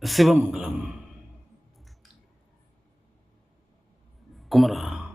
சிவமங்கலம். குமரா.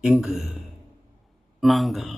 இங்கு நாங்கள்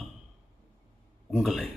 உங்களை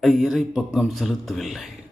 இறை பக்கம் செலுத்தவில்லை.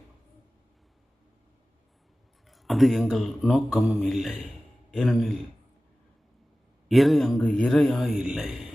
அது எங்கள் நோக்கமும் இல்லை. ஏனெனில் இறை அங்கு இறையாய் இல்லை.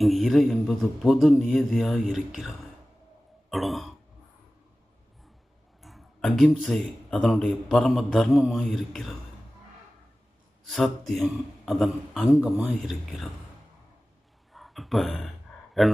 இங்கு இறை என்பது பொது நியதியாக இருக்கிறது. அவ்வளோதான் அகிம்சை அதனுடைய பரம தர்மமாக இருக்கிறது. சத்தியம் அதன் அங்கமாக இருக்கிறது. அப்போ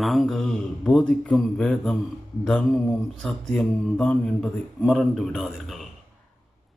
நாங்கள் போதிக்கும் வேதம் தர்மமும் சத்தியமும் தான் என்பதை மறந்து விடாதீர்கள்.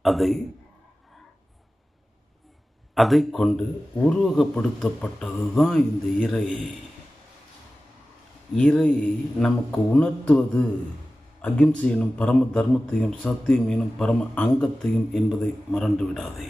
அதை அதை கொண்டு உருவகப்படுத்தப்பட்டது தான் இந்த இறையை. இறை நமக்கு உணர்த்துவது அகிம்சை எனும் பரம தர்மத்தையும் சத்தியம் எனும் பரம அங்கத்தையும் என்பதை மறந்து விடாதே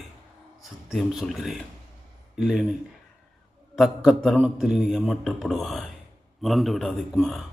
சத்தியம் சொல்கிறேன். இல்லையெனில் தக்க தருணத்தில் நீ ஏமாற்றப்படுவாய். மறந்து விடாதே குமாரா.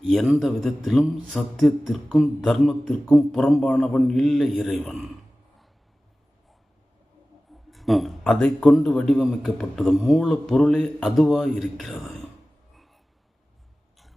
எந்த விதத்திலும் சத்தியத்திற்கும் தர்மத்திற்கும் புறம்பானவன் இல்லை இறைவன். அதை கொண்டு வடிவமைக்கப்பட்டது மூலப்பொருளே அதுவாக இருக்கிறது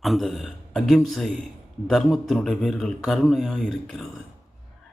அந்த அகிம்சை தர்மத்தினுடைய வேர்கள் கருணையாக இருக்கிறது.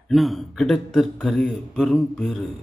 ஏன்னா கிடைத்தற்கரிய பெரும் பேரு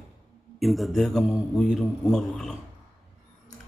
இந்த தேகமும் உயிரும் உணர்வுகளும்.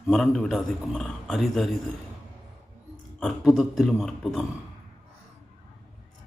மறந்து விடாதே குமரா அரிது அரிது. அற்புதத்திலும் அற்புதம்.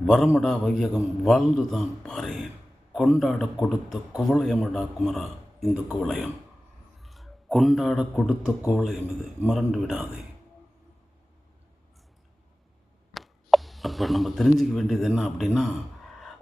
வரமடா வையகம் வாழ்ந்துதான் பாரேன். கொண்டாட கொடுத்த குவளையமடா குமரா இந்த குவளையம். கொண்டாட கொடுத்த குவளையம் இது மறந்து விடாதே. அப்போ நம்ம தெரிஞ்சுக்க வேண்டியது என்ன அப்படின்னா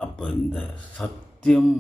அப்போ இந்த சத்தியம்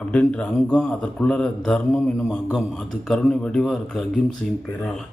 அப்படின்ற அங்கம் அதற்குள்ளார தர்மம் என்னும் அங்கம் அது கருணை வடிவாக இருக்குது அகிம்சையின் பேரால்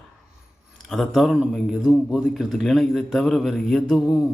அதை தவிர நம்ம இங்கே எதுவும் போதிக்கிறதுக்கு இல்லை ஏன்னா இதை தவிர வேறு எதுவும்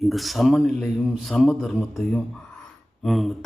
இங்கு சமநிலையும் சம தர்மத்தையும்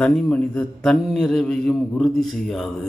தனி மனித தன்னிறைவையும் உறுதி செய்யாது.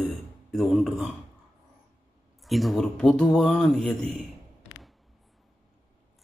இது ஒன்று தான் இது ஒரு பொதுவான நியதி.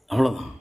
அவ்வளோதான்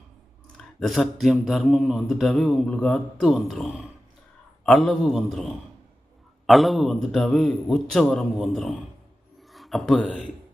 இந்த சத்தியம் தர்மம்னு வந்துட்டாவே உங்களுக்கு அத்து வந்துடும் அளவு வந்துடும் அளவு வந்துட்டாவே உச்ச வரம்பு வந்துடும் அப்போ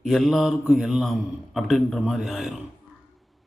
எல்லாருக்கும் எல்லாம் அப்படின்ற மாதிரி ஆயிரும்.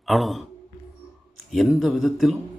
அவ்வளோதான் எந்த விதத்திலும்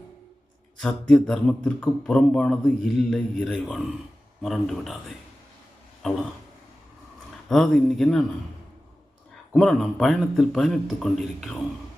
சத்திய தர்மத்திற்கு புறம்பானது இல்லை இறைவன். மறந்து விடாதே. அவ்வளோதான் அதாவது இன்றைக்கி என்னென்னா குமரன் நாம் பயணத்தில் பயணித்து கொண்டிருக்கிறோம்.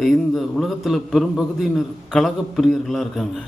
இந்த உலகத்தில் பெரும்பகுதியினர் கழகப்பிரியர்களாக இருக்காங்க.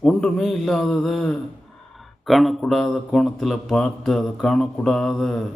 ஒன்றுமே இல்லாததை காணக்கூடாத கோணத்தில் பார்த்து அதை காணக்கூடாத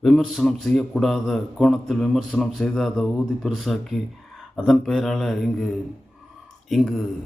விமர்சனம் செய்யக்கூடாத கோணத்தில் விமர்சனம் செய்து அதை ஊதி பெருசாக்கி அதன் பெயரால் இங்கு இங்கு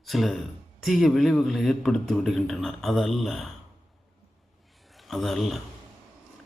சில தீய விளைவுகளை ஏற்படுத்தி விடுகின்றனர். அது அல்ல. அது அல்ல.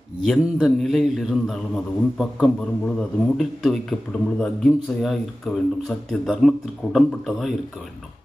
எந்த நிலையில் இருந்தாலும் அது உன் பக்கம் வரும்பொழுது அது முடித்து வைக்கப்படும் பொழுது அகிம்சையாக இருக்க வேண்டும். சத்திய தர்மத்திற்கு உடன்பட்டதாக இருக்க வேண்டும்.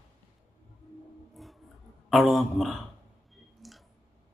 அவ்வளோதான் குமரா.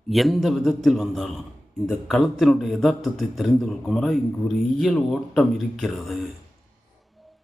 எந்த விதத்தில் வந்தாலும் இந்த களத்தினுடைய யதார்த்தத்தை தெரிந்து கொள் குமரா. இங்கு ஒரு இயல் ஓட்டம் இருக்கிறது.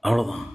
அவ்வளோதான்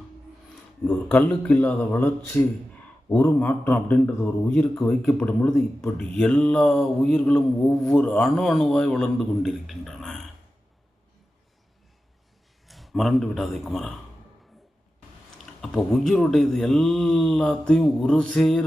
இங்கே ஒரு கல்லுக்கு இல்லாத வளர்ச்சி ஒரு மாற்றம் அப்படின்றது ஒரு உயிருக்கு வைக்கப்படும் பொழுது இப்படி எல்லா உயிர்களும் ஒவ்வொரு அணு அணுவாய் வளர்ந்து கொண்டிருக்கின்றன. மறந்து விடாதே குமரா. அப்போ உயிருடையது எல்லாத்தையும் ஒரு சேர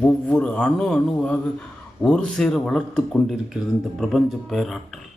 ஒவ்வொரு அணு அணுவாக ஒரு சேர வளர்த்து கொண்டிருக்கிறது இந்த பிரபஞ்ச பேராற்றல்.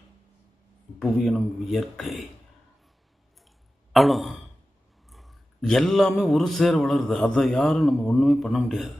புவியனும் இயற்கை. அவ்வளோதான் எல்லாமே ஒரு சேர வளருது. அதை யாரும் நம்ம ஒன்றுமே பண்ண முடியாது.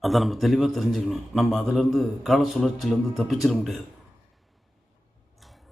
அதை நம்ம தெளிவாக தெரிஞ்சுக்கணும். நம்ம அதிலேருந்து கால சுழற்சியிலேருந்து தப்பிச்சிட முடியாது.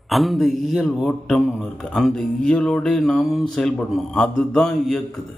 அந்த இயல் ஓட்டம்னு ஒன்று இருக்குது அந்த இயலோடே நாமும் செயல்படணும். அதுதான் இயக்குது.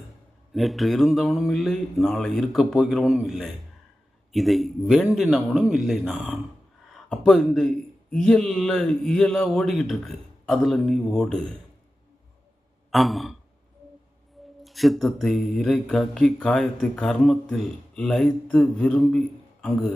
நேற்று இருந்தவனும் இல்லை நாளை இருக்கப் போகிறவனும் இல்லை. இதை வேண்டினவனும் இல்லை நான். அப்போ இந்த இயலில் இயலாக ஓடிக்கிட்டு இருக்கு. அதில் நீ ஓடு. ஆமாம் சித்தத்தை இறை காக்கி காயத்தை கர்மத்தில் லயித்து விரும்பி அங்கு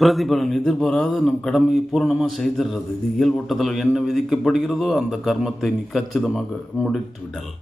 பிரதிபலன் எதிர்பாராது நம் கடமையை பூரணமாக செய்திடுறது. இது இயல் ஓட்டத்தில் என்ன விதிக்கப்படுகிறதோ அந்த கர்மத்தை நீ கச்சிதமாக முடித்து விடல்.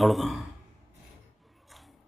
அவ்வளோதான்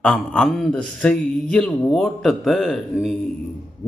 ஆமாம் அந்த செய் இயல் ஓட்டத்தை நீ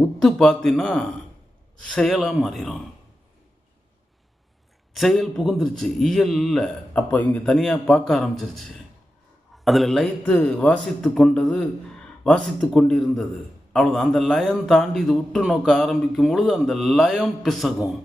உத்து பார்த்தினா செயலாக மாறிடும் செயல் புகுந்துருச்சு. இயலில் அப்போ இங்கே தனியாக பார்க்க ஆரம்பிச்சிருச்சு. அதில் லயித்து வாசித்து கொண்டது வாசித்து கொண்டிருந்தது. அவ்வளோதான் அந்த லயம் தாண்டி இது உற்று நோக்க ஆரம்பிக்கும் பொழுது அந்த லயம் பிசகும்.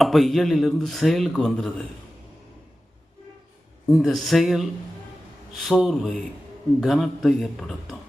அப்போ இயலிலிருந்து செயலுக்கு வந்துடுது இந்த செயல் சோர்வை கனத்தை ஏற்படுத்தும்.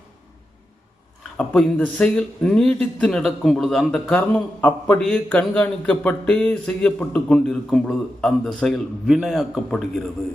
அப்போ இந்த செயல் நீடித்து நடக்கும் பொழுது அந்த கர்மம் அப்படியே கண்காணிக்கப்பட்டே செய்யப்பட்டு கொண்டிருக்கும் பொழுது அந்த செயல் வினையாக்கப்படுகிறது.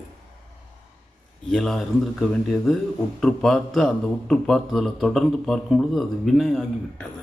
இயலாக இருந்திருக்க வேண்டியது உற்று பார்த்து அந்த உற்று பார்த்ததில் தொடர்ந்து பார்க்கும் பொழுது அது வினையாகிவிட்டது.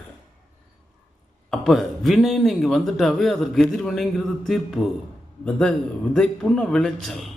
அப்போ வினைன்னு இங்கே வந்துட்டாவே அதற்கு எதிர்வினைங்கிறது தீர்ப்பு. விதை விதைப்புன்னா விளைச்சல்.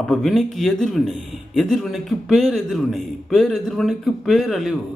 அப்போ வினைக்கு எதிர்வினை எதிர்வினைக்கு பேர் எதிர்வினை பேர் எதிர்வினைக்கு பேரழிவு.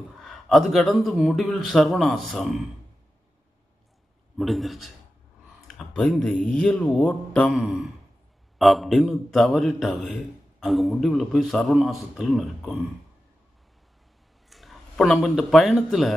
அது கடந்து முடிவில் சர்வநாசம். முடிந்துருச்சு. அப்போ இந்த இயல் ஓட்டம் அப்படின்னு தவறிட்டாவே அங்கே முடிவில் போய் சர்வநாசத்தில் நிற்கும். இப்போ நம்ம இந்த பயணத்தில்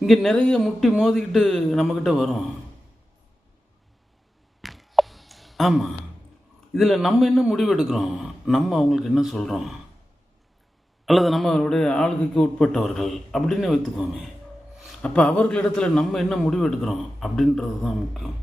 இங்கே நிறைய முட்டி மோதிக்கிட்டு நம்மக்கிட்ட வரும். ஆமாம் இதில் நம்ம என்ன முடிவு எடுக்கிறோம் நம்ம அவங்களுக்கு என்ன சொல்கிறோம் அல்லது நம்ம அவருடைய ஆளுகைக்கு உட்பட்டவர்கள் அப்படின்னு வைத்துக்கோமே. அப்போ அவர்களிடத்தில் நம்ம என்ன முடிவு எடுக்கிறோம் அப்படின்றது தான் முக்கியம்.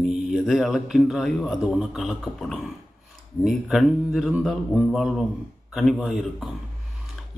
நீ எதை அளக்கின்றாயோ அது உனக்கு அளக்கப்படும். நீ கண்டிருந்தால் உன் வாழ்வம் கனிவாக இருக்கும்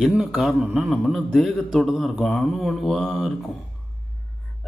என்ன காரணம்னா நம்ம இன்னும் தேகத்தோடு தான் இருக்கோம்? அணு அணுவாக இருக்கும்.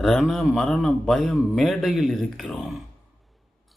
ரண மரண பயம் மேடையில் இருக்கிறோம்.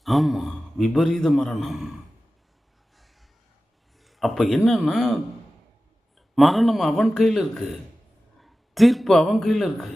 ஆமாம் விபரீத மரணம். அப்போ என்னன்னா மரணம் அவன் கையில் இருக்கு. தீர்ப்பு அவன் கையில் இருக்கு.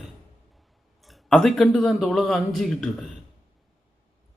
அதை கண்டு தான் இந்த உலகம் அஞ்சிக்கிட்டு இருக்கு.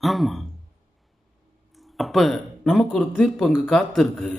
ஆமாம் அப்போ நமக்கு ஒரு தீர்ப்பு அங்கே காத்திருக்கு.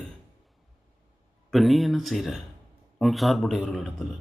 இப்போ நீ என்ன செய்கிற உன் சார்புடையவர்களிடத்தில்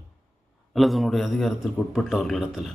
அல்லது உன்னுடைய அதிகாரத்திற்கு உட்பட்டவர்களிடத்தில்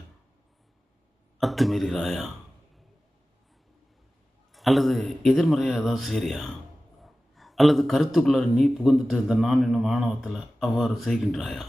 அத்துமீறுகிறாயா அல்லது எதிர்மறையாக ஏதாவது செய்கிறியா அல்லது கருத்துக்குள்ளார நீ புகுந்துட்டு இருந்த நான் என்னும் ஆணவத்தில் அவ்வாறு செய்கின்றாயா?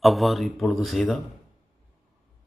அவ்வாறு இப்பொழுது செய்தால்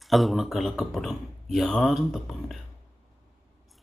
அது உனக்கு அளக்கப்படும். யாரும் தப்ப முடியாது.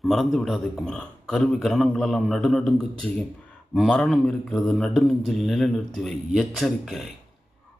மறந்து விடாதே குமரா. கருவி கரணங்களெல்லாம் நடுநடுங்கச் செய்யும் மரணம் இருக்கிறது. நடுநெஞ்சில் நிலைநிறுத்திவை. எச்சரிக்கை.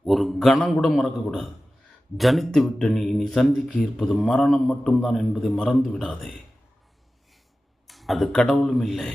ஒரு கணம் கூட மறக்கக்கூடாது. ஜனித்து விட்டு நீ நீ சந்திக்க இருப்பது மரணம் மட்டும்தான் என்பதை மறந்து விடாதே. அது கடவுளும் இல்லை.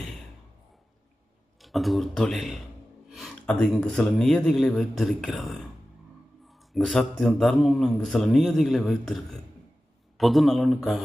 அது ஒரு தொழில். அது இங்கு சில நியதிகளை வைத்திருக்கிறது. இங்கு சத்தியம் தர்மம்னு இங்கு சில நியதிகளை வைத்திருக்கு. பொது நலனுக்காக.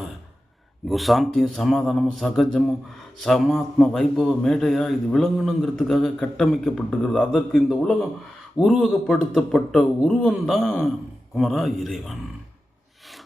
இங்கு சாந்தியும் சமாதானமும் சகஜமும் சமாத்ம வைபவ மேடையாக இது விளங்கணுங்கிறதுக்காக கட்டமைக்கப்பட்டுகிறது அதற்கு இந்த உலகம் உருவகப்படுத்தப்பட்ட உருவம்தான் குமரா இறைவன்.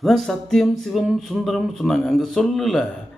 அதான் சத்தியம் சிவம் சுந்தரம்னு சொன்னாங்க. அங்கே சொல்லலை.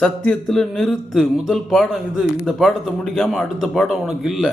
சத்தியத்தில் நிறுத்து. முதல் பாடம் இது. இந்த பாடத்தை முடிக்காமல் அடுத்த பாடம் உனக்கு இல்லை.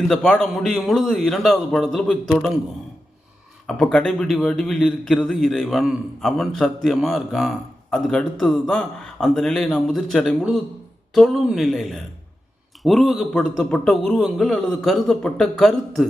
இந்த பாடம் முடியும் பொழுது இரண்டாவது பாடத்தில் போய் தொடங்கும். அப்போ கடைபிடி வடிவில் இருக்கிறது இறைவன். அவன் சத்தியமாக இருக்கான். அதுக்கு அடுத்தது தான் அந்த நிலையை நான் முதிர்ச்சி அடையும் பொழுது தொழும் நிலையில். உருவகப்படுத்தப்பட்ட உருவங்கள் அல்லது கருதப்பட்ட கருத்து.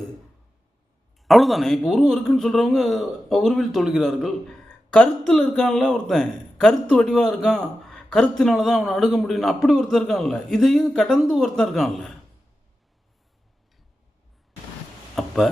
அவ்வளோதானே இப்போ உருவம் இருக்குன்னு சொல்கிறவங்க உருவில் தொழுகிறார்கள். கருத்தில் இருக்கான்ல ஒருத்தன். கருத்து வடிவாக இருக்கான். கருத்தினால தான் அவனை அணுக முடியும் அப்படி ஒருத்தர் இருக்கான்ல. இதையும் கடந்து ஒருத்தர் இருக்கான்ல. அப்போ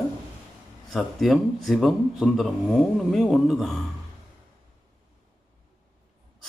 சத்தியம் சிவம் சுந்தரம் மூணுமே ஒன்று தான்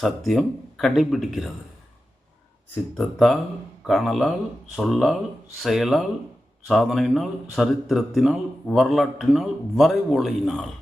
சத்தியம் கடைபிடிக்கிறது. சித்தத்தால் காணலால் சொல்லால் செயலால் சாதனையினால் சரித்திரத்தினால் வரலாற்றினால் வரைவோலையினால்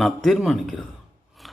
நான் தீர்மானிக்கிறது.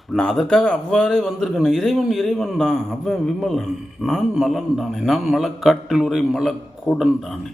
நான் அதற்காக அவ்வாறே வந்திருக்கேன். இறைவன் இறைவன் தான் அவன் விமலன். நான் மலன் தானே. நான் மலக்காட்டில் உரை மலக்கூடன் தானே.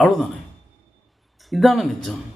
அவ்வளோதானே இதுதானே நிச்சயம்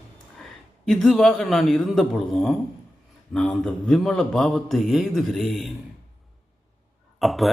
இதுவாக நான் இருந்த பொழுதும் நான் அந்த விமல பாவத்தை எய்துகிறேன். அப்போ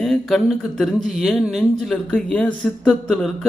ஏன் கண்ணுக்கு தெரிஞ்சு ஏன் நெஞ்சில் இருக்க ஏன் சித்தத்தில் இருக்க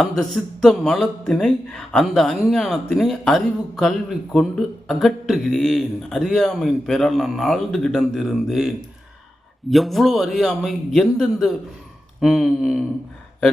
அந்த சித்த மலத்தினை அந்த அஞ்ஞானத்தினை அறிவு கல்வி கொண்டு அகற்றுகிறேன்? அறியாமையின் பெயரால் நான் ஆழ்ந்து கிடந்திருந்தேன். எவ்வளோ அறியாமை எந்தெந்த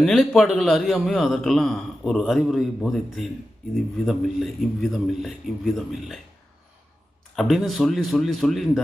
நிலைப்பாடுகள் அறியாமையோ அதற்கெல்லாம் ஒரு அறிவுரையை போதித்தேன். இது இவ்விதம் இல்லை இவ்விதம் இல்லை இவ்விதம் இல்லை. அப்படின்னு சொல்லி சொல்லி சொல்லி இந்த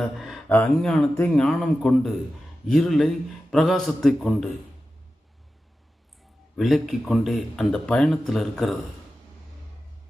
அஞ்ஞானத்தை ஞானம் கொண்டு இருளை பிரகாசத்தை கொண்டு விலக்கி கொண்டே அந்த பயணத்தில் இருக்கிறது.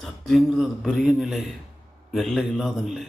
சத்தியங்கிறது அது பெரிய நிலை எல்லை இல்லாத நிலை.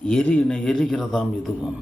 எரி என எரிகிறதாம் இதுவும்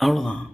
அவ்வளோதான்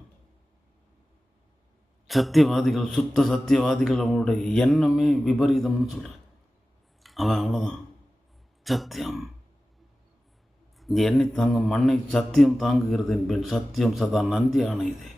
சத்தியவாதிகள் சுத்த சத்தியவாதிகள் அவனுடைய எண்ணமே விபரீதம்னு சொல்கிறேன் அவன் அவ்வளோதான் சத்தியம். இந்த எண்ணெய் தாங்கும் மண்ணை சத்தியம் தாங்குகிறது என்பேன். சத்தியம் சதா நந்தி ஆணையதே.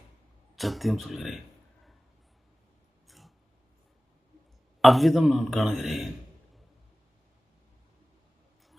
சத்தியம் சொல்கிறேன். அவ்விதம் நான் காணுகிறேன்.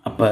அப்போ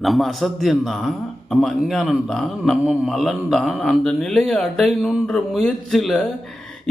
நம்ம அசத்தியம்தான் நம்ம அஞ்ஞானம்தான் நம்ம மலன்தான் அந்த நிலையை அடையணுன்ற முயற்சியில்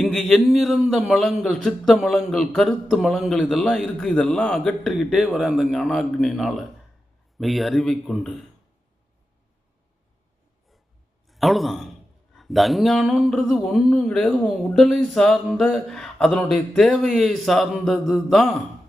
இங்கு எண்ணிறந்த மலங்கள் சித்த மலங்கள் கருத்து மலங்கள் இதெல்லாம் இருக்குது இதெல்லாம் அகற்றிக்கிட்டே வர அந்த ஞானாக்னினால் மெய் அறிவை கொண்டு அவ்வளோதான் தஞ்ஞானன்றது ஒன்றும் கிடையாது. உன் உடலை சார்ந்த அதனுடைய தேவையை சார்ந்தது தான்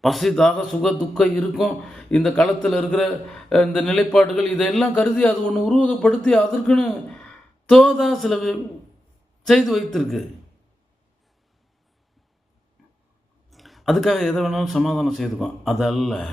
பசி தாக சுக துக்கம் இருக்கும். இந்த களத்தில் இருக்கிற இந்த நிலைப்பாடுகள் இதையெல்லாம் கருதி அது ஒன்று உருவகப்படுத்தி அதற்குன்னு தோதா சில செய்து வைத்திருக்கு. அதுக்காக எதை வேணாலும் சமாதானம் செய்துக்கும் அதல்ல.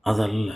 அதல்ல.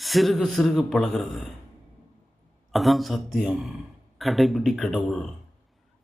சிறுக சிறுக பழகிறது. அதான் சத்தியம். கடைபிடி கடவுள்.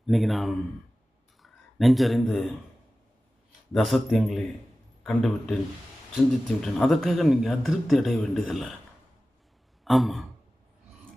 இன்னைக்கு நான் நெஞ்சறிந்து தசத்தியங்களை கண்டுவிட்டேன் சிந்தித்து விட்டேன். அதற்காக நீங்கள் அதிருப்தி அடைய வேண்டியதில்லை. ஆமாம்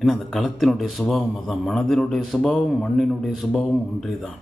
ஏன்னா அந்த களத்தினுடைய சுபாவம் அதான். மனதினுடைய சுபாவம் மண்ணினுடைய சுபாவம் ஒன்றே தான்.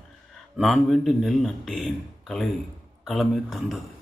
நான் வேண்டி நெல் நட்டேன். கலை களமே தந்தது.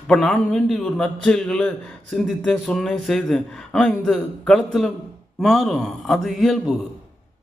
அப்போ நான் வேண்டி ஒரு நற்செயல்களை சிந்தித்தேன் சொன்னேன் செய்தேன். ஆனால் இந்த களத்தில் மாறும். அது இயல்பு.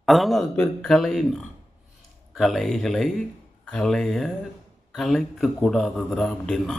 அதனால் அது பேர் கலைன்னா. கலைகளை கலைய கலைக்கக்கூடாதுதுரா அப்படின்னா.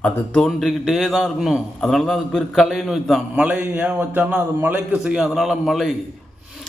அது தோன்றிக்கிட்டே தான் இருக்கணும். அதனால தான் அது பேர் கலைன்னு வைத்தான். மலை ஏன் வச்சான்னா அது மலைக்கு செய்யும். அதனால் மலை.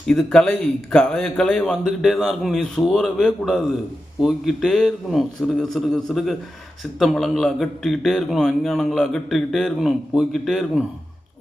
இது கலை. கலைய கலையை வந்துக்கிட்டே தான் இருக்கணும். நீ சோறவே கூடாது. போய்கிட்டே இருக்கணும். சிறுக சிறுக சிறுக. சித்த மலங்களை அகற்றிக்கிட்டே இருக்கணும் அஞ்ஞானங்களை அகற்றிக்கிட்டே இருக்கணும் போய்க்கிட்டே இருக்கணும்.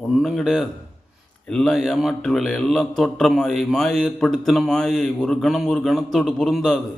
ஒன்றும் கிடையாது. எல்லாம் ஏமாற்று வேலை எல்லாம் தோற்ற மாயை மாயை ஏற்படுத்தின மாயை ஒரு கணம் ஒரு கணத்தோடு பொருந்தாது.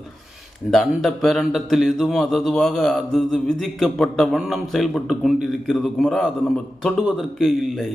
இந்த அண்ட பேரண்டத்தில் எதுவும் அததுவாக அது இது விதிக்கப்பட்ட வண்ணம் செயல்பட்டு கொண்டிருக்கிறது குமரா அதை நம்ம தொடுவதற்கே இல்லை.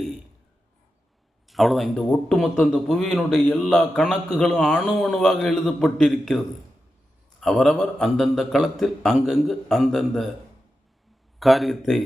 அவ்வளோதான் இந்த ஒட்டுமொத்த இந்த புவியினுடைய எல்லா கணக்குகளும் அணு அணுவாக எழுதப்பட்டிருக்கிறது. அவரவர் அந்தந்த களத்தில் அங்கங்கு அந்தந்த காரியத்தை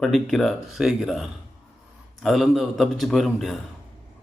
படிக்கிறார் செய்கிறார். அதுலேருந்து அவர் தப்பிச்சு போயிட முடியாது.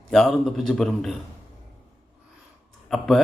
யாரும் தப்பிச்சு போயிட முடியாது. அப்போ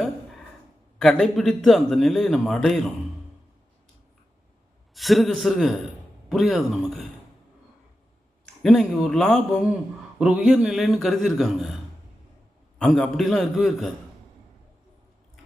கடைபிடித்து அந்த நிலையை நம்ம அடையிறோம். சிறுக சிறுக புரியாது நமக்கு. ஏன்னா இங்கே ஒரு லாபம் ஒரு உயர்நிலைன்னு கருதியிருக்காங்க. அங்கே அப்படிலாம் இருக்கவே இருக்காது.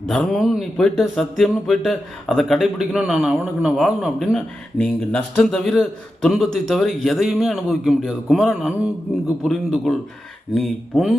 தர்மம்னு நீ போயிட்ட சத்தியம்னு போயிட்ட அதை கடைபிடிக்கணும் நான் அவனுக்கு நான் வாழணும் அப்படின்னு நீங்கள் நஷ்டம் தவிர துன்பத்தை தவிர எதையுமே அனுபவிக்க முடியாது. குமரன் நன்கு புரிந்து கொள். நீ புண்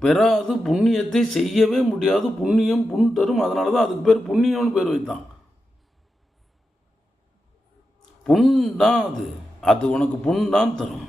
பெறாது புண்ணியத்தை செய்யவே முடியாது. புண்ணியம் புண் தரும். அதனால தான் அதுக்கு பேர் புண்ணியம்னு பேர் வைத்தான். புண் தான் அது. அது உனக்கு புண் தான் தரும்.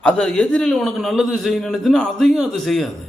அதை எதிரில் உனக்கு நல்லது செய்ய நினைச்சுன்னா அதையும் அது செய்யாது.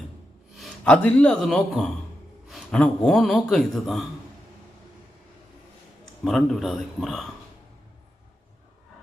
அது இல்லை அது நோக்கம். ஆனால் உன் நோக்கம் இதுதான். மறந்து விடாதே குமரா.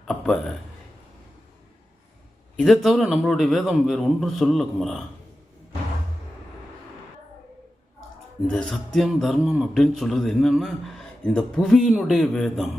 அப்போ இதை தவிர நம்மளுடைய வேதம் வேறு ஒன்றும் சொல்லல குமரா. இந்த சத்தியம் தர்மம் அப்படின்னு சொல்கிறது என்னென்னா இந்த புவியினுடைய வேதம்.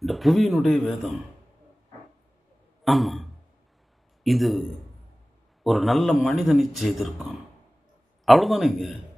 இந்த புவியினுடைய வேதம். ஆமாம் இது ஒரு நல்ல மனிதனை செய்திருக்கும். அவ்வளோதானேங்க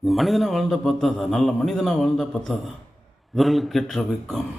மனிதனாக வாழ்ந்தால் பத்தாதா? நல்ல மனிதனாக வாழ்ந்தால் பத்தாதா? விரலுக்கேற்ற வெக்கம்.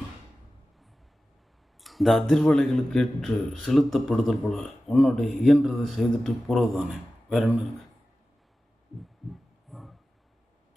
இந்த அதிர்வலைகளுக்கு ஏற்று செலுத்தப்படுதல் போல உன்னுடைய இயன்றதை செய்துட்டு போகிறது தானே வேற என்ன இருக்கு?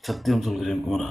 சத்தியம் சொல்கிறேன் குமரா.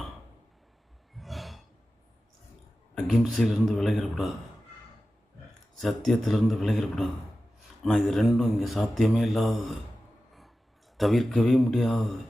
அகிம்சையிலிருந்து விலகிடக்கூடாது. சத்தியத்திலிருந்து விலகிடக்கூடாது. ஆனால் இது ரெண்டும் இங்கே சாத்தியமே இல்லாதது. தவிர்க்கவே முடியாதது.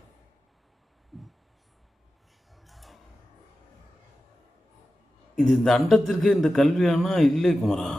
இது இந்த அண்டத்திற்கு இந்த கல்வியானா? இல்லை குமரா.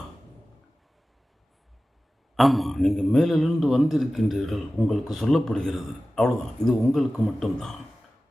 ஆமாம் நீங்கள் மேலிருந்து வந்திருக்கின்றீர்கள். உங்களுக்கு சொல்லப்படுகிறது. அவ்வளோதான் இது உங்களுக்கு மட்டும்தான்.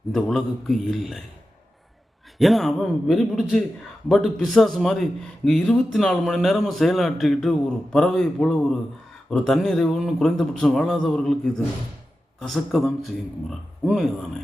இந்த உலகுக்கு இல்லை. ஏன்னா அவன் வெறி பிடிச்சி பட்டு பிசாசு மாதிரி இங்கே இருபத்தி நாலு மணி நேரமும் செயலாற்றிக்கிட்டு ஒரு பறவையை போல் ஒரு ஒரு தண்ணீரை ஒன்று குறைந்தபட்சம் வாழாதவர்களுக்கு இது கசக்க தான் செய்யும் குமரா. உண்மை தானே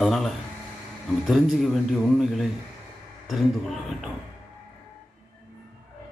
அதனால் நம்ம தெரிஞ்சுக்க வேண்டிய உண்மைகளை தெரிந்து கொள்ள வேண்டும்.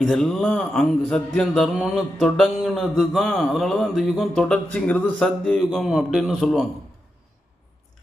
இதெல்லாம் அங்கே சத்தியம் தர்மம்னு தொடங்கினது தான். அதனால தான் இந்த யுகம் தொடர்ச்சிங்கிறது சத்திய யுகம் அப்படின்னு சொல்லுவாங்க.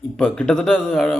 இப்போ கிட்டத்தட்ட அது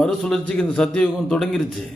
மறுசுழற்சிக்கு இந்த சத்திய யுகம் தொடங்கிருச்சு.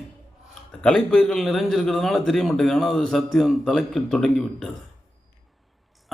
இந்த கலைப்பயிர்கள் நிறைஞ்சிருக்கிறதுனால தெரிய மாட்டேங்குது. ஆனால் அது சத்தியம் தலைக்கு தொடங்கி விட்டது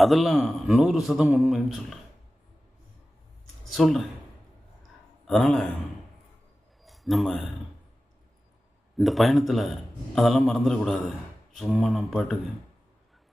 அதெல்லாம் நூறு சதம் உண்மைன்னு சொல்கிறேன் சொல்கிறேன் அதனால் நம்ம இந்த பயணத்தில் அதெல்லாம் மறந்துடக்கூடாது. சும்மா நம்ம பாட்டுக்கு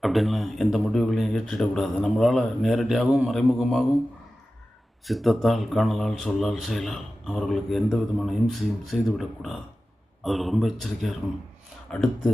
அப்படின்லாம் எந்த முடிவுகளையும் ஏற்றிடக்கூடாது. நம்மளால் நேரடியாகவும் மறைமுகமாகவும் சித்தத்தால் காணலால் சொல்லால் செயலால் அவர்களுக்கு எந்த விதமான இம்சையும் செய்துவிடக்கூடாது. அதில் ரொம்ப எச்சரிக்கையாக இருக்கணும். அடுத்து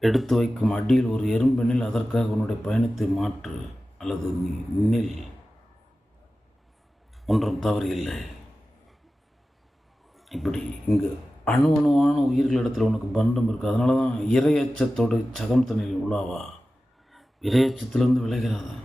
எடுத்து வைக்கும் அடியில் ஒரு எறும்பெண்ணில் அதற்காக உன்னுடைய பயணத்தை மாற்று. அல்லது நீ நில். ஒன்றும் தவறு இல்லை. இப்படி இங்கு அணு அணுவான உயிர்களிடத்தில் உனக்கு பந்தம் இருக்குது அதனால தான் இறையச்சத்தோடு சகம் தண்ணில் உலாவா இறை அச்சத்திலிருந்து விளைகிறாதா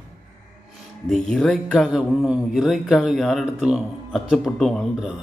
இந்த இறைக்காக இன்னும் இறைக்காக யாரிடத்திலும் அச்சப்பட்டும் வாழ்ந்துடாத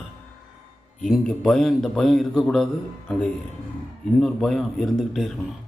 இங்கே பயம் இந்த பயம் இருக்கக்கூடாது. அங்கே இன்னொரு பயம் இருந்துக்கிட்டே இருக்கணும்.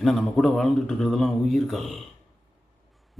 ஏன்னா நம்ம கூட வாழ்ந்துட்டு இருக்கிறதெல்லாம் உயிர்கள்.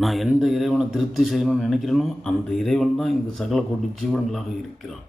நான் எந்த இறைவனை திருப்தி செய்யணும்னு நினைக்கிறேனோ அந்த இறைவன் தான் இங்கு சகல கோடி ஜீவன்களாக இருக்கிறான்.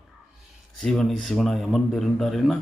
சிவனை சிவனாய் அமர்ந்து இருந்தாருன்னா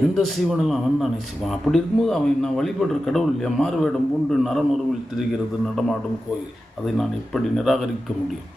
எந்த சிவனெல்லாம் அவன் தானே சிவன்? அப்படி இருக்கும்போது அவன் நான் வழிபடுற கடவுள் இல்லையா? மாறுவேடம் பூண்டு நரநுறவில் திரிகிறது நடமாடும் கோயில். அதை நான் எப்படி நிராகரிக்க முடியும்?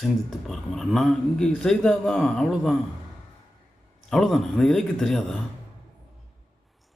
சிந்தித்து பார்க்க நான் இங்கே செய்தால் தான் அவ்வளோதான் அவ்வளோதானே அந்த இறைக்கு தெரியாதா?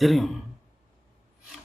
தெரியும்.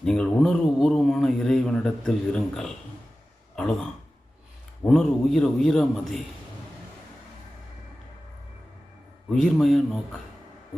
நீங்கள் உணர்வு பூர்வமான இறைவனிடத்தில் இருங்கள். அவ்வளோதான் உணர்வு உயிரை உயிராக மதி. உயிர்மய நோக்கு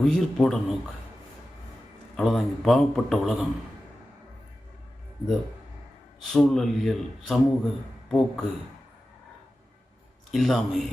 உயிர் போட நோக்கு. அவ்வளோதான் இங்கே பாவப்பட்ட உலகம். இந்த சூழலியல் சமூக போக்கு இல்லாமை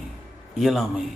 இயலாமை.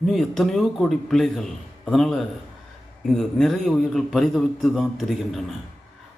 இன்னும் எத்தனையோ கோடி பிள்ளைகள் அதனால் இங்கு நிறைய உயிர்கள் பரிதவித்து தான் தெரிகின்றன.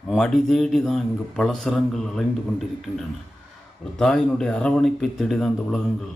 மடி தேடி தான் இங்கு பல சிரங்கள் அலைந்து கொண்டிருக்கின்றன. ஒரு தாயினுடைய அரவணைப்பை தேடி தான் இந்த உலகங்கள்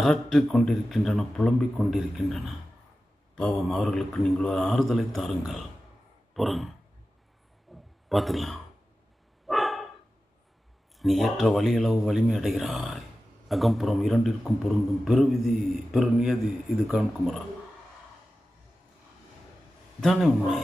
அரற்றிக் கொண்டிருக்கின்றன புலம்பிக் கொண்டிருக்கின்றன. பாவம் அவர்களுக்கு நீங்கள் ஒரு ஆறுதலை தாருங்கள். புறம் பார்த்துக்கலாம். நீ ஏற்ற வழியளவு வலிமை அடைகிறாய். அகம்புறம் இரண்டிற்கும் பொருந்தும் பெருவிதி பெருநியதி இது காண்குமரா இதானே உண்மை.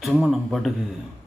சும்மா நம்ம பாட்டுக்கு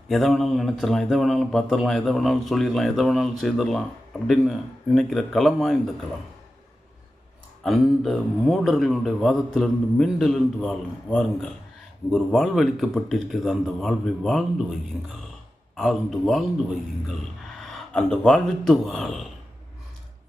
எதை வேணாலும் நினச்சிடலாம் எதை வேணாலும் பார்த்துடலாம் எதை வேணாலும் சொல்லிடலாம் எதை வேணாலும் செய்திடலாம் அப்படின்னு நினைக்கிற களமாக இந்த களம்? அந்த மூடர்களுடைய வாதத்திலிருந்து மீண்டிலிருந்து வாழும் வாருங்கள். இங்கு ஒரு வாழ்வு அளிக்கப்பட்டிருக்கிறது அந்த வாழ்வை வாழ்ந்து வையுங்கள். ஆழ்ந்து வாழ்ந்து வையுங்கள். அந்த வாழ்வித்து வாழ்.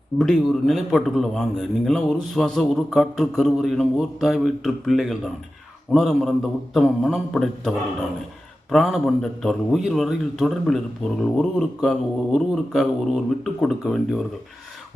இப்படி ஒரு நிலைப்பாட்டுக்குள்ளே வாங்க. நீங்கள்லாம் ஒரு சுவாசம் ஒரு காற்று கருவறையினம் ஓர் தாய் வயிற்று பிள்ளைகள் தான் உணர மறந்த உத்தம மனம் படைத்தவர்கள் தானே. பிராணபண்டத்தவர்கள் உயிர் வரையில் தொடர்பில் இருப்பவர்கள் ஒருவருக்காக ஒருவருக்காக ஒருவர் விட்டு கொடுக்க வேண்டியவர்கள்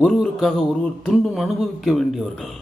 ஒருவருக்காக ஒருவர் துன்பம் அனுபவிக்க வேண்டியவர்கள்.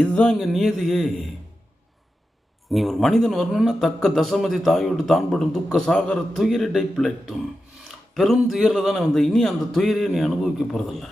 இதுதான் இங்கே நியதியே. நீ ஒரு மனிதன் வரணும்னா தக்க தசமதி தாயோடு தான்படும் துக்க சாகர துயரிடை பிழைத்தும். பெரும் துயரில் தானே வந்த இனி அந்த துயரையை நீ அனுபவிக்க போகிறதில்ல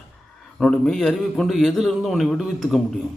உன்னோட மெய் அறிவை கொண்டு எதிலிருந்து உன்னை விடுவித்துக்க முடியும்.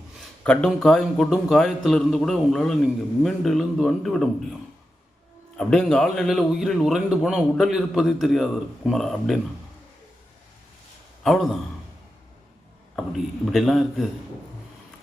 கடும் காயம் கொட்டும் காயத்திலிருந்து கூட உங்களால் நீங்கள் மீண்டு எழுந்து வந்து விட முடியும். அப்படியே எங்கள் ஆழ்நிலையில் உயிரில் உறைந்து போனால் உடல் இருப்பதே தெரியாது குமாரா அப்படின்னு. அவ்வளோதான் அப்படி இப்படிலாம் இருக்குது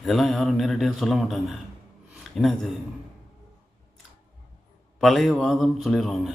இதெல்லாம் யாரும் நேரடியாக சொல்ல மாட்டாங்க. ஏன்னா இது? பழைய வாதம்னு சொல்லிடுவாங்க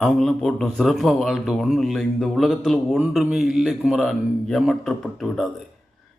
அவங்களாம் போட்டோம் சிறப்பாக வாழ்ட்டு ஒன்றும் இல்லை இந்த உலகத்தில் ஒன்றுமே இல்லை குமரா ஏமாற்றப்பட்டு விடாது.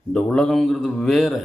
இந்த உலகங்கிறது வேற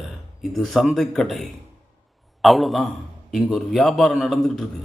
இது சந்தைக்கடை அவ்வளோதான் இங்கே ஒரு வியாபாரம் நடந்துக்கிட்டு இருக்கு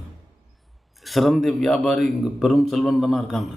சிறந்த வியாபாரி இங்கே பெரும் செல்வன் தானே இருக்காங்க.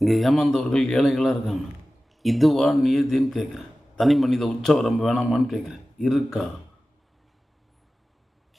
இங்கே ஏமாந்தவர்கள் ஏழைகளாக இருக்காங்க. இதுவா நியதின்னு கேட்குறேன் தனி மனித உச்சவரம் வேணாமான்னு கேட்குறேன் இருக்கா?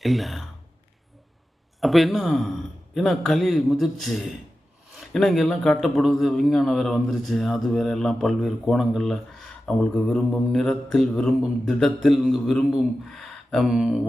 இல்லை. அப்போ என்ன என்ன களி முதிர்ச்சி? ஏன்னா இங்கே எல்லாம் காட்டப்படுவது விஞ்ஞானம் வேறு வந்துருச்சு. அது வேற எல்லாம் பல்வேறு கோணங்களில் அவங்களுக்கு விரும்பும் நிறத்தில் விரும்பும் திடத்தில் இங்கே விரும்பும்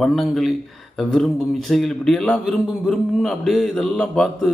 வண்ணங்களில் விரும்பும் இசைகள் இப்படியெல்லாம் விரும்பும் விரும்பும்னு அப்படியே இதெல்லாம் பார்த்து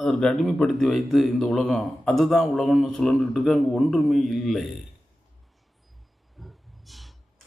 அதற்கு அடிமைப்படுத்தி வைத்து இந்த உலகம். அதுதான் உலகம்னு சொல்லிட்டு இருக்கு. அங்கே ஒன்றுமே இல்லை.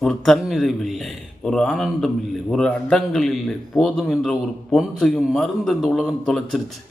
ஒரு தன்னிறைவு இல்லை. ஒரு ஆனந்தம் இல்லை. ஒரு அடங்கல் இல்லை. போதும் என்ற ஒரு பொன் செய்யும் மருந்து இந்த உலகம் தொலைச்சிருச்சு.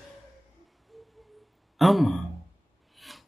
ஆமாம்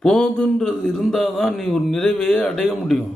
போதுன்றது இருந்தால் தான் நீ ஒரு நிறைவையே அடைய முடியும்.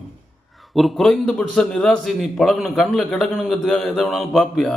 ஒரு குறைந்தபட்ச நிராசை நீ பழகணும் கண்ணில் கிடக்கணுங்கிறதுக்காக எதை வேணாலும் பார்ப்பியா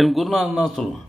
என் குருநாதன் தான் சொல்லுவான்.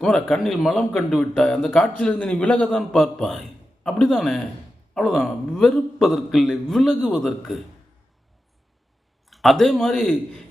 குமரா கண்ணில் மலம் கண்டு விட்டாய். அந்த காட்சியிலிருந்து நீ விலகத்தான் பார்ப்பாய். அப்படிதானே அவ்வளோதான் வெறுப்பதற்கு இல்லை விலகுவதற்கு. அதே மாதிரி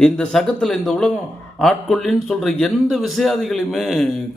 இந்த சகத்தில் இந்த உலகம் ஆட்கொள்ளின்னு சொல்கிற எந்த விஷயாதிகளையுமே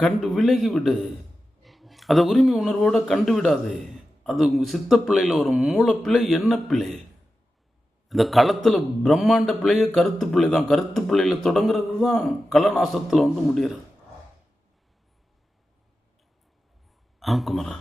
கண்டு விலகி விடு அதை உரிமை உணர்வோடு கண்டு விடாது அது உங்கள் சித்த பிள்ளையில் ஒரு மூலப்பிள்ளை என்ன பிள்ளை இந்த களத்தில் பிரம்மாண்ட பிள்ளையே கருத்து பிள்ளை தான். கருத்து பிள்ளையில் தொடங்குறது தான் கலநாசத்தில் வந்து முடிகிறது ஆம் குமரா.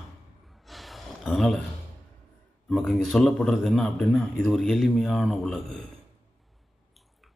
அதனால் நமக்கு இங்கே சொல்லப்படுறது என்ன அப்படின்னா இது ஒரு எளிமையான உலகு.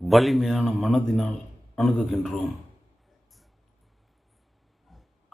வலிமையான மனதினால் அணுகுகின்றோம்.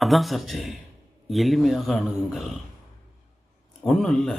அதான் சர்ச்சை. எளிமையாக அணுகுங்கள். ஒன்றும் இல்லை.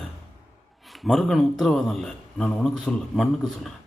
மறுகணம் உத்தரவாதம் இல்லை. நான் உனக்கு சொல்ல மண்ணுக்கு சொல்கிறேன்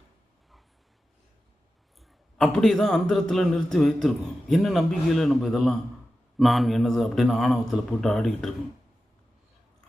அப்படி தான் அந்தரத்தில் நிறுத்தி வைத்திருக்கோம். என்ன நம்பிக்கையில் நம்ம இதெல்லாம் நான் என்னது அப்படின்னு ஆணவத்தில் போட்டு ஆடிக்கிட்டு இருக்கோம்.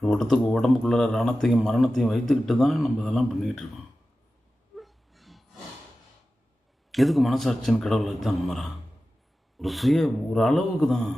உடத்துக்கு உடம்புக்குள்ள ரணத்தையும் மரணத்தையும் வைத்துக்கிட்டு தான் நம்ம இதெல்லாம் பண்ணிக்கிட்டு இருக்கோம். எதுக்கு மனசாட்சின்னு கடவுளை தான் நம்புறா ஒரு சுய ஒரு அளவுக்கு தான்.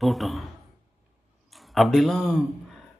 போட்டோம் அப்படிலாம்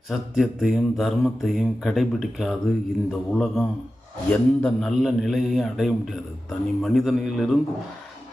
சத்தியத்தையும் தர்மத்தையும் கடைபிடிக்காது இந்த உலகம். எந்த நல்ல நிலையையும் அடைய முடியாது. தனி மனிதனிலிருந்து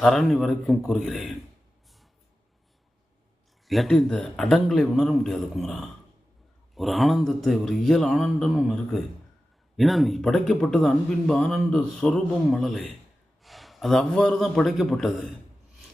தரணி வரைக்கும் கூறுகிறேன். இல்லாட்டி இந்த அடங்களை உணர முடியாது குமரா. ஒரு ஆனந்தத்தை ஒரு இயல் ஆனந்தம்னு ஒன்று இருக்குது ஏன்னா நீ படைக்கப்பட்டது அன்பின்பு ஆனந்த சொரூபம் மலலே. அது அவ்வாறு தான் படைக்கப்பட்டது.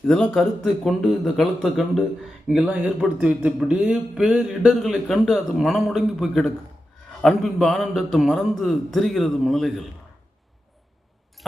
இதெல்லாம் கருத்தை கொண்டு இந்த களத்தை கண்டு இங்கெல்லாம் ஏற்படுத்தி வைத்த இப்படியே கண்டு அது மனமுடங்கி போய் கிடக்கு. அன்பின்பு ஆனந்தத்தை மறந்து திரிகிறது மழலைகள்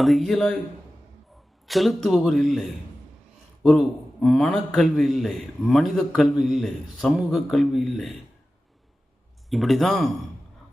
அது இயலாய் செலுத்துபவர் இல்லை. ஒரு மனக்கல்வி இல்லை மனித கல்வி இல்லை சமூக கல்வி இல்லை. இப்படி தான்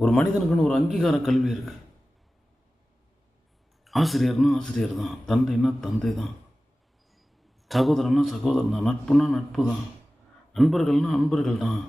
ஒரு மனிதனுக்குன்னு ஒரு அங்கீகார கல்வி இருக்குது ஆசிரியர்னா ஆசிரியர் தான் தந்தைன்னா தந்தை தான். சகோதரன்னா சகோதரன் தான் நட்புனா நட்பு தான் நண்பர்கள்னா நண்பர்கள் தான்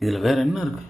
இதில் வேறு என்ன இருக்குது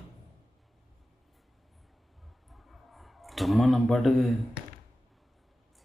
சும்மா நம்ம பாட்டுக்கு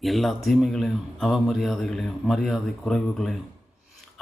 எல்லா தீமைகளையும் அவமரியாதைகளையும் மரியாதை குறைவுகளையும்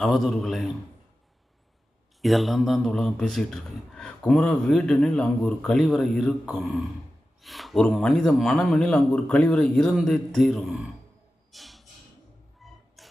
அவதூறுகளையும் இதெல்லாம் தான் இந்த உலகம் பேசிகிட்டு இருக்கு. குமரா வீடெனில் அங்கு ஒரு கழிவறை இருக்கும். ஒரு மனித மனமெனில் அங்கு ஒரு கழிவறை இருந்தே தீரும்.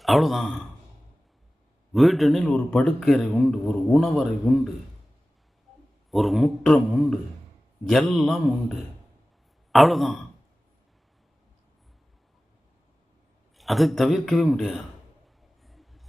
அவ்வளோதான் வீடெனில் ஒரு படுக்கையறை உண்டு ஒரு உணவறை உண்டு ஒரு முற்றம் உண்டு எல்லாம் உண்டு. அவ்வளோதான் அதை தவிர்க்கவே முடியாது.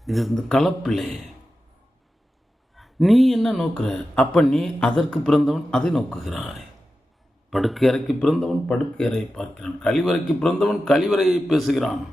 இது இந்த கலப்பில்லை நீ என்ன நோக்குற? அப்போ நீ அதற்கு பிறந்தவன் அதை நோக்குகிறாய். படுக்கை அறைக்கு பிறந்தவன் படுக்கை அறையை பார்க்கிறான். கழிவறைக்கு பிறந்தவன் கழிவறையை பேசுகிறான்.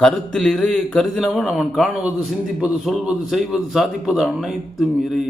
கருத்தில் இறை கருதினவன் அவன் காணுவது சிந்திப்பது சொல்வது செய்வது சாதிப்பது அனைத்தும் இறை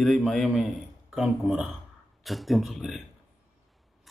இறை மயமே. கான்குமரா சத்தியம் சொல்கிறேன்.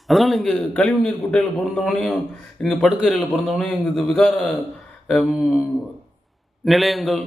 அதனால் இங்கே கழிவுநீர் குட்டையில் பிறந்தவனையும் இங்கே படுக்கரையில் பிறந்தவனையும் இங்கே இந்த விகார நிலையங்கள்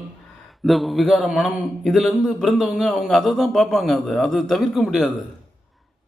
இந்த விகார மனம் இதிலிருந்து பிறந்தவங்க அவங்க அதை தான் பார்ப்பாங்க அது. அது தவிர்க்க முடியாது.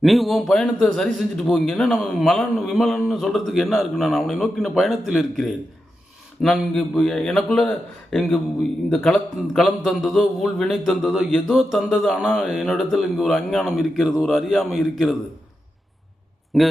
நீ உன் பயணத்தை சரி செஞ்சுட்டு போவீங்க என்ன நம்ம மலன் விமலன்னு சொல்கிறதுக்கு என்ன இருக்கு? நான் அவனை நோக்கின பயணத்தில் இருக்கிறேன். நான் இங்கே இப்போ இங்கே இந்த களத் களம் தந்ததோ ஊழ் வினை தந்ததோ ஏதோ தந்தது ஆனால் என்னிடத்தில் இங்கே ஒரு அஞ்ஞானம் இருக்கிறது ஒரு அறியாமை இருக்கிறது. இங்கே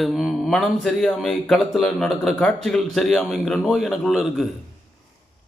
மனம் சரியாமை களத்தில் நடக்கிற காட்சிகள் சரியாமைங்கிற நோய் எனக்குள்ளே இருக்குது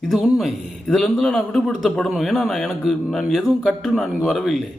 இது உண்மை. இதிலிருந்துலாம் நான் விடுபடுத்தப்படணும். ஏன்னா நான் எனக்கு நான் எதுவும் கற்று நான் இங்கே வரவில்லை.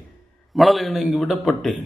மணலையனை இங்கு விடப்பட்டேன்.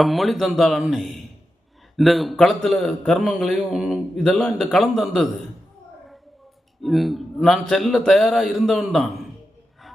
அம்மொழி தந்தால் அன்னை. இந்த களத்தில் கர்மங்களையும் இதெல்லாம் இந்த களம் தந்தது. நான் செல்ல தயாராக இருந்தவன் தான்.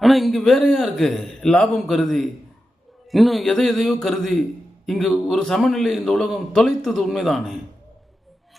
ஆனால் இங்கே வேறையாக இருக்கு லாபம் கருதி. இன்னும் எதை எதையோ கருதி இங்கு ஒரு சமநிலை இந்த உலகம் தொலைத்தது உண்மைதானே?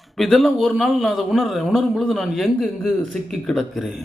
இப்போ இதெல்லாம் ஒரு நாள் நான் அதை உணர்றேன். உணரும் பொழுது நான் எங்கே எங்கு சிக்கி கிடக்கிறேன்?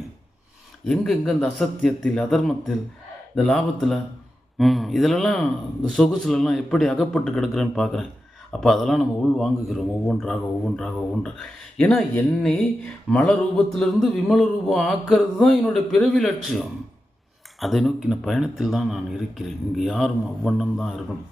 எங்கே எங்கே இந்த அசத்தியத்தில் அதர்மத்தில் இந்த லாபத்தில் இதிலெல்லாம் இந்த சொகுசுலெல்லாம் எப்படி அகப்பட்டு கிடக்கிறேன்னு பார்க்குறேன் அப்போ அதெல்லாம் நம்ம உள் வாங்குகிறோம் ஒவ்வொன்றாக ஒவ்வொன்றாக ஒவ்வொன்றாக. ஏன்னா என்னை மல ரூபத்திலிருந்து விமல ரூபம் ஆக்கிறது தான் என்னுடைய பிறவி லட்சியம். அதை நோக்கின பயணத்தில் தான் நான் இருக்கிறேன். இங்கே யாரும் அவ்வண்ணம் தான் இருக்கணும்.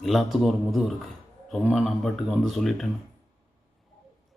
எல்லாத்துக்கும் ஒரு முதுவு இருக்குது சும்மா நான் பாட்டுக்கு வந்து சொல்லிட்டேன்னு.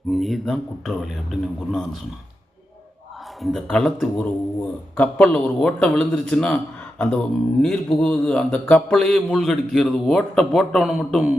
நீ தான் குற்றவாளி அப்படின்னு என் குருநாதன் சொன்னான். இந்த களத்து ஒரு கப்பலில் ஒரு ஓட்டை விழுந்துருச்சுன்னா அந்த நீர் புகுவது அந்த கப்பலையே மூழ்கடிக்கிறது. ஓட்டை போட்டவனை மட்டும்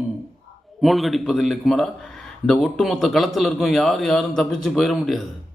மூழ்கடிப்பதில்லை குமரா. இந்த ஒட்டுமொத்த களத்தில் இருக்கும் யார் யாரும் தப்பிச்சு போயிட முடியாது.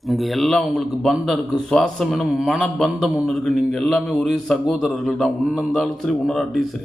இங்கே எல்லாம் உங்களுக்கு பந்தம் இருக்குது சுவாசம் எனும் மனபந்தம் ஒன்று இருக்குது நீங்கள் எல்லாமே ஒரே சகோதரர்கள் தான். உணர்ந்தாலும் சரி உணராட்டியும் சரி.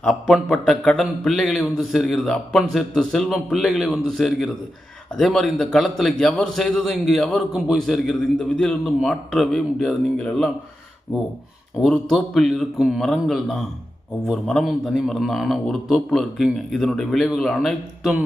அப்பன் பட்ட கடன் பிள்ளைகளை வந்து சேர்கிறது. அப்பன் சேர்த்த செல்வம் பிள்ளைகளை வந்து சேர்கிறது. அதே மாதிரி இந்த களத்தில் எவர் செய்ததும் இங்கு எவருக்கும் போய் சேர்கிறது? இந்த விதியிலிருந்து மாற்றவே முடியாது. நீங்கள் எல்லாம் ஓ- ஒரு தோப்பில் இருக்கும் மரங்கள் தான். ஒவ்வொரு மரமும் தனி மரம் தான் ஆனால் ஒரு தோப்பில் இருக்கீங்க. இதனுடைய விளைவுகள் அனைத்தும்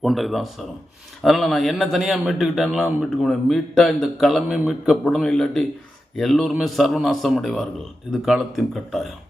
ஒன்றை தான் சாரும். அதனால் நான் என்ன தனியாக மீட்டுக்கிட்டேன்லாம் மீட்டுக்க முடியாது. மீட்டால் இந்த களமே மீட்கப்படணும் இல்லாட்டி எல்லோருமே சர்வநாசம் அடைவார்கள். இது காலத்தின் கட்டாயம்.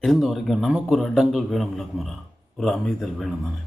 இருந்த வரைக்கும் நமக்கு ஒரு அடங்கல் வேணும் லக்மரா. ஒரு அமைதல் வேணும் தானே.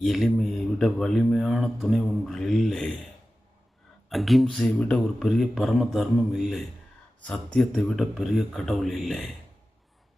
எளிமையை விட வலிமையான துணை ஒன்று இல்லை. அகிம்சையை விட ஒரு பெரிய பரம தர்மம் இல்லை. சத்தியத்தை விட பெரிய கடவுள் இல்லை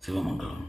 சிவமங்கலம்.